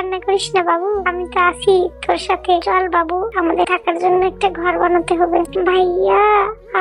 কান্না করিস না বাবু, আমি তো আছি তোর সাথে। চল বাবু, আমাদের থাকার জন্য একটা ঘর বানাতে হবে। ভাইয়া,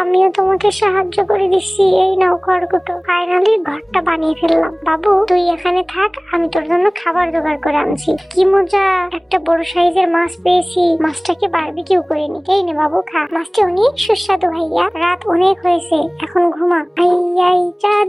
আমিও তোমাকে সাহায্য করে দিচ্ছি। এই নাও খড়কুটো। ফাইনালি ঘরটা বানিয়ে ফেললাম। বাবু, তুই এখানে থাক, আমি তোর জন্য খাবার জোগাড় করে আনছি। কি মজা! একটা বড় সাইজের মাছ পেয়েছি। মাছটাকে বারবিকিউ করে নি। এই নে বাবু, খা। মাছটি অনেক সুস্বাদু ভাইয়া। রাত অনেক হয়েছে, এখন ঘুমা। চাঁদ মামা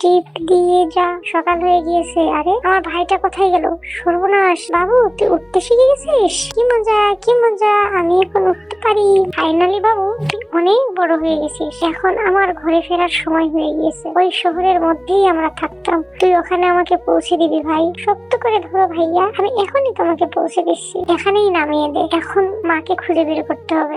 টিপ দিয়ে যা, সকাল হয়ে গিয়েছে। আরে, আমার ভাইটা কোথায় গেল? সর্বনাশ। বাবু, তুই উঠতে শিখে গেছিস? কি মজা কি মজা। আমি এখন পারি ফাইনালি বাবু তুই অনেক বড় হয়ে গেছিস। এখন আমার ঘরে ফেরার সময় হয়ে গিয়েছে। ওই শহরের মধ্যেই আমরা থাকতাম। তুই ওখানে আমাকে পৌঁছে দিবি ভাই। শক্ত করে ধরো ভাইয়া। আমি এখনই তোমাকে পৌঁছে দিচ্ছি। এখানেই নামিয়ে দে। এখন মাকে খুঁজে বের করতে হবে।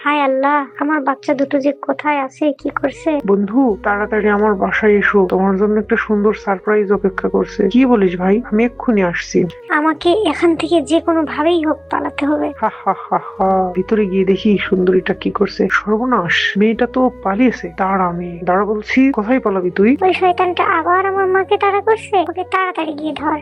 হায় আল্লাহ আমার বাচ্চা দুটো যে কোথায় আছে কি করছে? বন্ধু তাড়াতাড়ি আমার বাসায় এসো। তোমার জন্য একটা সুন্দর সারপ্রাইজ অপেক্ষা করছে। কি বলিস ভাই? আমি এক্ষুনি আসছি। আমাকে এখান থেকে যে কোনো ভাবেই হোক পালাতে হবে। হা হা হা হা। ভিতরে গিয়ে দেখি সুন্দরীটা কি করছে? সর্বনাশ মেয়েটা তো পালিয়েছে। দাঁড়া মেয়ে দাঁড়া বলছি কোথায় পালাবি তুই? ওই শয়তানটা আবার আমার মাকে তাড়া করছে। ওকে তাড়াতাড়ি গিয়ে ধর।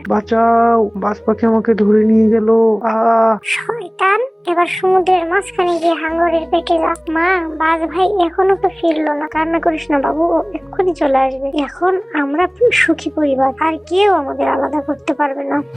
বাঁচাও বাস পাখি আমাকে ধরে নিয়ে গেল। আহ শয়তান এবার সমুদ্রের মাঝখানে গিয়ে হাঙ্গরের পেটে যা। মা বাজ ভাই এখনও তো ফিরলো না। কান্না করিস না বাবু ও এক্ষুনি চলে আসবে। এখন আমরা সুখী পরিবার আর কেউ আমাদের আলাদা করতে পারবে না।